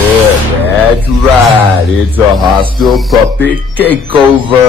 Yeah, that's right. It's a hostile puppet takeover.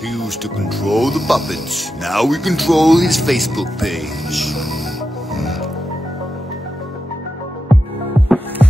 He used to control the puppets. Now we control his Facebook page.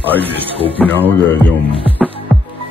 I just hope now that um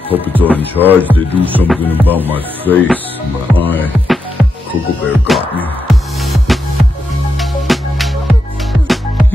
puppets are in charge, they do something about my face, my eye. Coco Bear got me.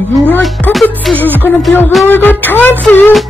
If you like puppets, this is gonna be a really good time for you.